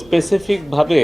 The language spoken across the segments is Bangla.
স্পেসিফিকভাবে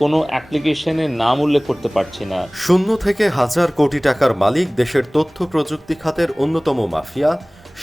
কোনো অ্যাপ্লিকেশনের নাম উল্লেখ করতে পারছি না। শূন্য থেকে হাজার কোটি টাকার মালিক দেশের তথ্য প্রযুক্তি খাতের অন্যতম মাফিয়া।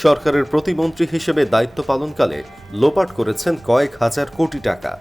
সরকারের প্রতিমন্ত্রী হিসেবে দায়িত্ব পালনকালে লোপাট করেছেন কয়েক হাজার কোটি টাকা।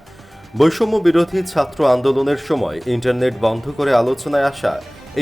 বৈষম্য বিরোধী ছাত্র আন্দোলনের সময় ইন্টারনেট বন্ধ করে আলোচনায় আসা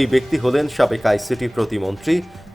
এই ব্যক্তি হলেন সাবেক আইসিটি প্রতিমন্ত্রী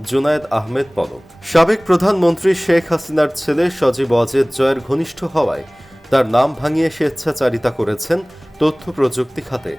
জুনায়েদ আহমেদ পলক। সাবেক প্রধানমন্ত্রী শেখ হাসিনার ছেলে সজীব অজেদ জয়ের ঘনিষ্ঠ হওয়ায় তার নাম ভাঙিয়ে স্বেচ্ছাচারিতা করেছেন তথ্য প্রযুক্তি খাতে।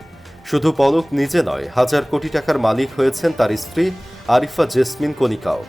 শুধু পলক নিজে নয়, হাজার কোটি টাকার মালিক হয়েছেন তার স্ত্রী আরিফা জেসমিন কনিকাও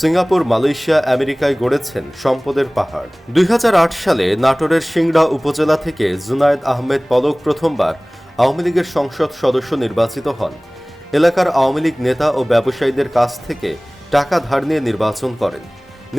সিঙ্গাপুর, মালয়েশিয়া, আমেরিকায় গড়েছেন সম্পদের পাহাড়। দুই হাজার আট সালে নাটোরের সিংড়া উপজেলা থেকে জুনায়েদ আহমেদ পলক প্রথমবার আওয়ামী লীগের সংসদ সদস্য নির্বাচিত হন। এলাকার আওয়ামী লীগ নেতা ও ব্যবসায়ীদের কাছ থেকে টাকা ধার নিয়ে নির্বাচন করেন।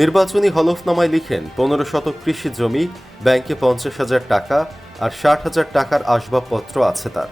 নির্বাচনী হলফনামায় লিখেন, পনেরো শতক কৃষি জমি, ব্যাংকে পঞ্চাশ হাজার টাকা আর ষাট হাজার টাকার আসবাবপত্র আছে তার।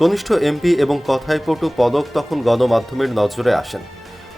কনিষ্ঠ এমপি এবং কথায় পটু পদক তখন গণমাধ্যমের নজরে আসেন।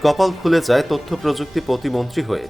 কপাল খুলে যায় তথ্য প্রযুক্তি প্রতিমন্ত্রী হয়ে,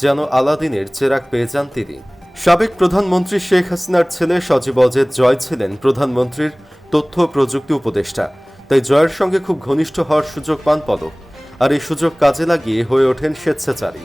যেন আলাদিনের চেরাক পেয়ে যান তিনি। সাবেক প্রধানমন্ত্রী শেখ হাসিনার ছেলে সজীব অজেদ জয় ছিলেন প্রধানমন্ত্রীর তথ্য প্রযুক্তি উপদেষ্টা। তাই জয়ের সঙ্গে খুব ঘনিষ্ঠ হওয়ার সুযোগ পান পদক। আর এই সুযোগ কাজে লাগিয়ে হয়ে ওঠেন স্বেচ্ছাচারী।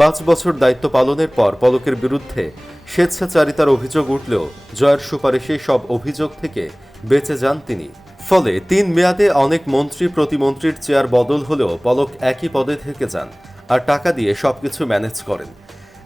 পাঁচ বছর দায়িত্ব পালনের পর পলকের বিরুদ্ধে স্বেচ্ছাচারিতার অভিযোগ উঠলেও জয়ের সুপারিশে সব অভিযোগ থেকে বেঁচে যান তিনি। ফলে তিন মেয়াদে অনেক মন্ত্রী প্রতিমন্ত্রীর চেয়ার বদল হলেও পলক একই পদে থেকে যান আর টাকা দিয়ে সবকিছু ম্যানেজ করেন।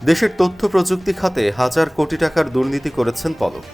দেশের তথ্য প্রযুক্তি খাতে হাজার কোটি টাকার দুর্নীতি করেছেন পলক।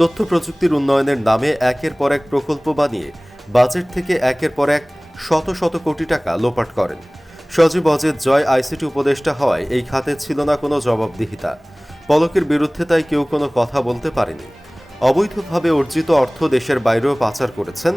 তথ্য প্রযুক্তির উন্নয়নের নামে একের পর এক প্রকল্প বানিয়ে বাজেট থেকে একের পর এক শত শত কোটি টাকা লোপাট করেন। সজীব অজেদ জয় আইসিটি উপদেষ্টা হওয়ায় এই খাতে ছিল না কোনো জবাবদিহিতা। পলকের বিরুদ্ধে তাই কেউ কোনো কথা বলতে পারেনি। অবৈধভাবে অর্জিত অর্থ দেশের বাইরেও পাচার করেছেন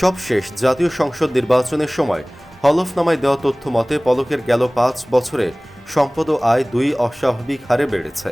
সবশেষ জাতীয় সংসদ নির্বাচনের সময় হলফনামায় দেওয়া তথ্য মতে পলকের গেল পাঁচ বছরে সম্পদ ও আয় দুই অস্বাভাবিক হারে বেড়েছে।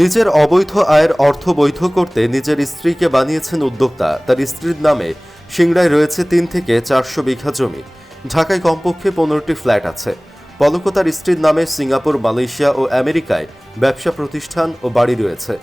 নিজের অবৈধ আয়ের অর্থ বৈধ করতে নিজের স্ত্রীকে বানিয়েছেন উদ্যোক্তা। তার স্ত্রীর নামে সিংড়ায় রয়েছে তিন থেকে চারশো বিঘা জমি। ঢাকায় কমপক্ষে পনেরোটি ফ্ল্যাট আছে। পলক তার স্ত্রীর নামে সিঙ্গাপুর, মালয়েশিয়া ও আমেরিকায় ব্যবসা প্রতিষ্ঠান ও বাড়ি রয়েছে।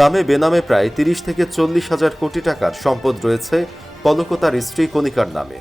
নামে বেনামে প্রায় তিরিশ থেকে চল্লিশ হাজার কোটি টাকার সম্পদ রয়েছে পলক তার স্ত্রী কণিকার নামে।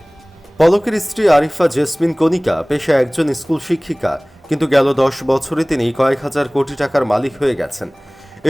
পলকের স্ত্রী আরিফা জেসমিন কণিকা পেশা একজন স্কুল শিক্ষিকা, কিন্তু গেল দশ বছরে তিনি কয়েক হাজার কোটি টাকার মালিক হয়ে গেছেন।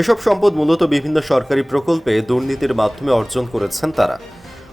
এসব সম্পদ মূলত বিভিন্ন সরকারি প্রকল্পে দুর্নীতির মাধ্যমে অর্জন করেছেন তারা।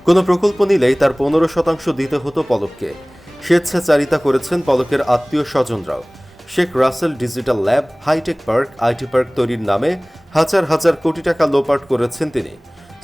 কোনো প্রকল্প নিলেই তার পনেরো শতাংশ দিতে হতো পলককে। স্বেচ্ছাচারিতা করেছেন পলকের আত্মীয় স্বজনরাও। Sheikh Russel digital lab, hi tech park, IT park তৈরির নামে হাজার হাজার কোটি টাকা লোপাট করেছেন তিনি।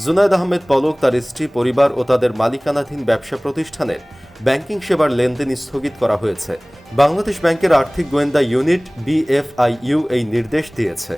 জুনায়দ আহমেদ পলক তার স্ত্রী, পরিবার ও তাদের মালিকানাধীন ব্যবসা প্রতিষ্ঠানের ব্যাংকিং সেবার লেনদেন স্থগিত করা হয়েছে। বাংলাদেশ ব্যাংকের আর্থিক গোয়েন্দা ইউনিট বিএফআইইউ এই নির্দেশ দিয়েছে।